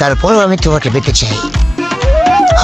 তারপরও আমি তোমাকে পেতে চাই।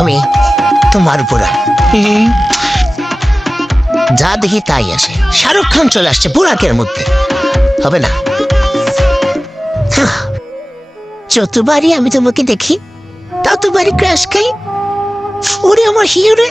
আমি তোমার বুড়া যা দেখি তাই আসে শাহরুখ খান চলে আসছে বুড়াকের মধ্যে। হবে না? যতবারই আমি তোমাকে দেখি ততবারই ক্রাশ খাই। ওরে আমার hero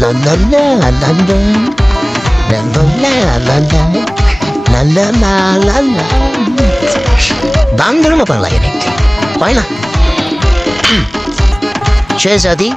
La la la la la La la la la বান্দরের মতন লাগে দেখতে হয় না? শেহজাদি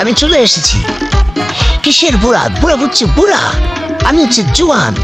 আমি চলে এসেছি। কিসের বুড়া? বুড়া হচ্ছে বুড়া। আমি হচ্ছে জুয়ান,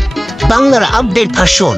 বাংলার আপডেট ভার্সন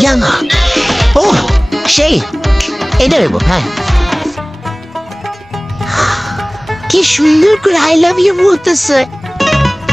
ইয়াঙ্গা ও, সেই। এটা নেব হ্যাঁ। কি সুন্দর করে আই লাভ ইউ বলতেছে।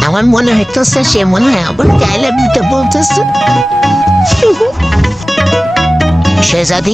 আমার মনে হইতেছে সে মনে হয় আবার লাভ ইউটা বলতেছে শেহজাদি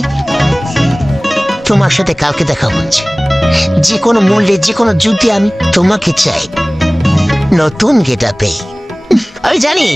তোমার সাথে কালকে দেখা হচ্ছে। যে কোনো মূল্যে যে কোনো যুদ্ধে আমি তোমাকে চাই। নতুন গেটা পেয়ে আমি জানি।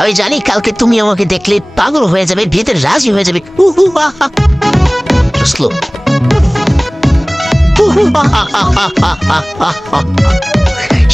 আমি জানি কালকে তুমি আমাকে দেখলে পাগল হয়ে যাবে ভিতরে রাজি হয়ে যাবে। উহু আহা।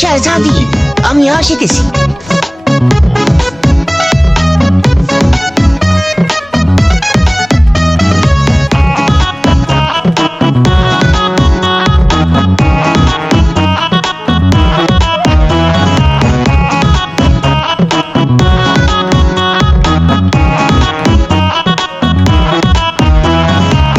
শাহজাদি আমি আসিতেছি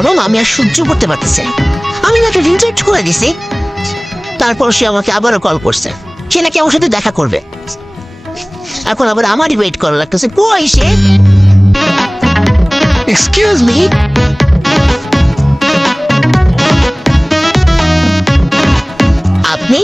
গরম, আমি আর সহ্য করতে পারতেছি না। আমি নাকি রিজেক্ট করে দিছি। তারপর সে আমাকে আবারও কল করছে। সে নাকি আমার সাথে দেখা করবে। এখন আবার আমারই ওয়েট করা লাগতেছে। কই সে? এক্সকিউজ মি আপনি?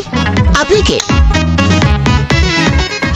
আপনি কে?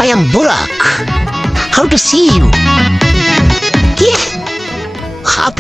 I am Burak how to see you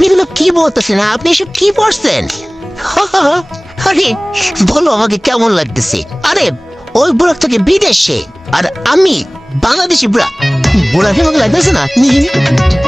আপনি এগুলো কি বলতেছেন আপনি এসব কি পড়ছেন? আরে, বলো আমাকে কেমন লাগতেছে? আরে, ওই বুড়াক থেকে বিদেশে। আর আমি বাংলাদেশি বুড়া। বুড়াকে মতো লাগতেছে না?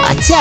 আচ্ছা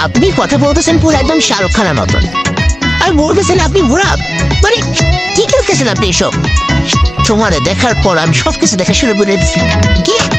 আপনি কথা বলতেছেন পুরো একদম শাহরুখ খানের মতন। আর বলতেছেন আপনি বুড়া? মানে কি করতেছেন আপনি এসব? তোমারে দেখার পর আমি সবকিছু দেখা শুরু করে কি?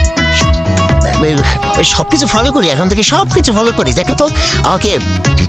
সবকিছু ফলো করি এখন থেকে সবকিছু ফলো করি। দেখো তো আমাকে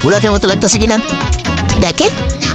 বুড়াকের মতো লাগতেছে কিনা? দেখেন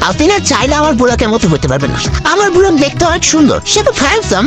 আপনি না চাইলে আমার বুড়াকের মতো হতে পারবেন না। আমার বুড়া দেখতে অনেক সুন্দর সে তো ফ্যান্সাম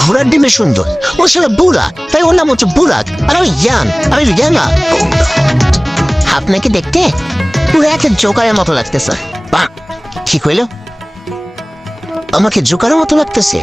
ঘোড়ার ডিমে সুন্দর। ও সেটা বুড়া তাই ওর নাম হচ্ছে বুড়াক আর আমি ইয়াং আমি ইয়াঙ্গা আপনাকে দেখতে পুরো একটা জোকারের মতো লাগতেছে। বাহ, ঠিক হইল আমাকে জোকারের মতো লাগতেছে?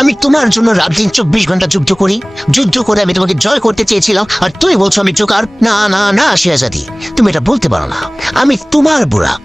আমি তোমার জন্য রাত দিন চব্বিশ ঘণ্টা যুদ্ধ করি। যুদ্ধ করে আমি তোমাকে জয় করতে চেয়েছিলাম, আর তুই বলছো আমি জোকার। না না না শেয়াজাদি তুমি এটা বলতে পারো না। আমি তোমার বুড়াক।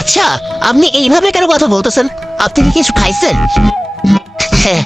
আচ্ছা আপনি এইভাবে কেন কথা বলতেছেন? আপনি কি কিছু খাইছেন? হ্যাঁ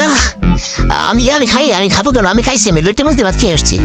না, আমি আমি খাই, আমি খাব কেন? আমি খাইছি, আমি লুটে মধ্যে ভাত খেয়ে আসছি।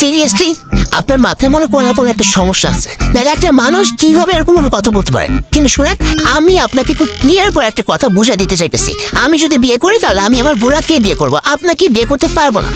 সিরিয়াসলি? আপনার মাথায় মনে কোনো না একটা সমস্যা আছে। নাহলে একটা মানুষ কীভাবে এরকম ভাবে কথা বলতে পারে? কিন্তু শুনেন, আমি আপনাকে খুব ক্লিয়ার করে একটা কথা বুঝা দিতে চাইতেছি। আমি যদি বিয়ে করি, তাহলে আমি আমার বুড়াকে বিয়ে করব। আপনাকে বিয়ে করতে পারব না।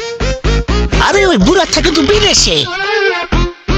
আরে ওই বুড়া থাকে তো বিদেশে।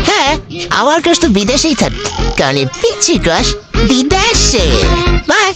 হ্যাঁ আমার কাছ তো বিদেশেই থাকে। কারণ পিচ্ছি ক্রাশ বিদেশে। বাই।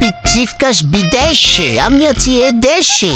পিচ্ছি ক্রাশ বিদেশে, আমি আছি এ দেশে।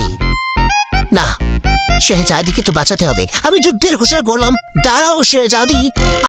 না। শেহজাদিকে তো বাঁচাতে হবে। আমি যুদ্ধের ঘোষণা করলাম। দাঁড়াও শেহজাদি।